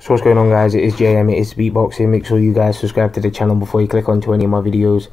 So what's going on guys, it is JM, it is Speakboxing, make sure you guys subscribe to the channel before you click onto any of my videos.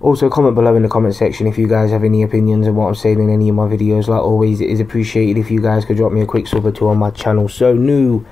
Also comment below in the comment section if you guys have any opinions on what I'm saying in any of my videos. Like always, it is appreciated if you guys could drop me a quick sub or two on my channel. So new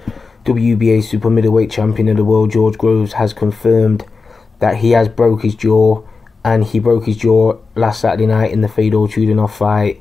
WBA super middleweight champion of the world, George Groves, has confirmed that he has broke his jaw and he broke his jaw last Saturday night in the Fedor Chudinov fight.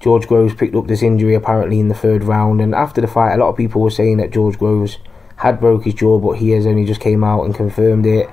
George Groves picked up this injury apparently in the third round and after the fight a lot of people were saying that George Groves had broke his jaw, but he has only just came out and confirmed it.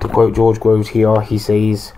To quote George Groves here, he says,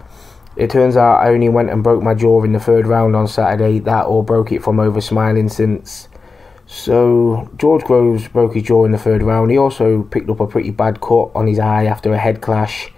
It turns out I only went and broke my jaw in the third round on Saturday, that or broke it from over smiling since. So, George Groves broke his jaw in the third round. He also picked up a pretty bad cut on his eye after a head clash.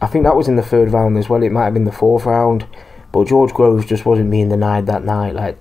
I think that was in the third round as well. It might have been the fourth round. But George Groves just wasn't being denied that night. Like,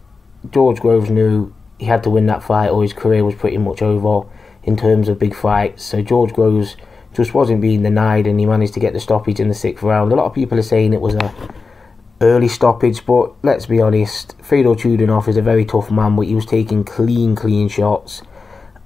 George Groves knew he had to win that fight or his career was pretty much over in terms of big fights. So George Groves just wasn't being denied, and he managed to get the stoppage in the sixth round. A lot of people are saying it was a early stoppage, but let's be honest, Fedor Chudinov is a very tough man, but he was taking clean, clean shots,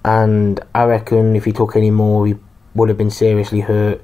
and I reckon if he took any more, he would have been seriously hurt.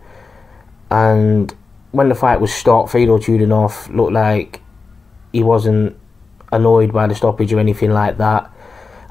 And when the fight was stopped, Fedor Chudinov looked like he wasn't annoyed by the stoppage or anything like that.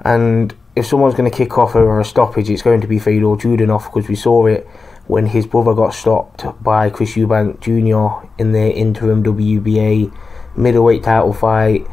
And if someone's going to kick off over a stoppage, it's going to be Fedor Chudinov because we saw it when his brother got stopped by Chris Eubank Jr. in the interim WBA middleweight title fight.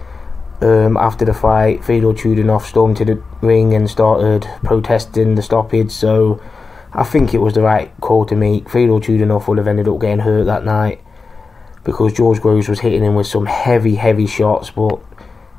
Um, after the fight, Fedor Chudinov stormed to the ring and started protesting the stoppage. So I think it was the right call to make. Fedor Chudinov would have ended up getting hurt that night because George Groves was hitting him with some heavy, heavy shots. But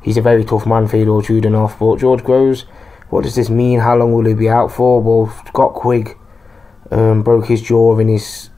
he's a very tough man, Fedor Chudinov. But George Groves what does this mean? How long will he be out for? Well, Scott Quigg um, broke his jaw in his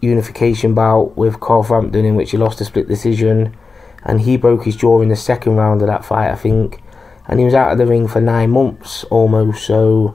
unification bout with Carl Frampton, in which he lost a split decision, and he broke his jaw in the second round of that fight, I think, and he was out of the ring for nine months almost. So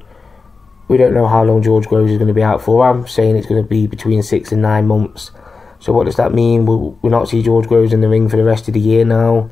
we don't know how long George Groves is going to be out for. I'm saying it's going to be between six and nine months. So what does that mean? Will we not see George Groves in the ring for the rest of the year now?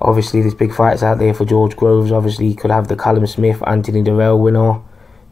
Obviously, there's big fights out there for George Groves. Obviously, he could have the Callum Smith Anthony Dirrell winner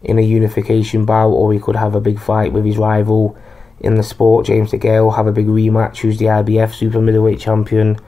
in a unification bout, or he could have a big fight with his rival in the sport, James DeGale, have a big rematch, who's the IBF super middleweight champion.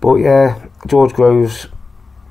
But yeah, George Groves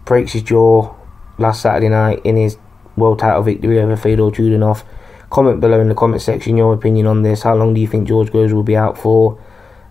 breaks his jaw last Saturday night in his world title victory over Fedor Chudinov. Comment below in the comment section your opinion on this. How long do you think George Groves will be out for?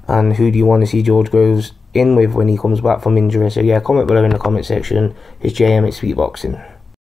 And who do you want to see George Groves in with when he comes back from injury. So yeah, comment below in the comment section. It's JM, it's Speakboxing.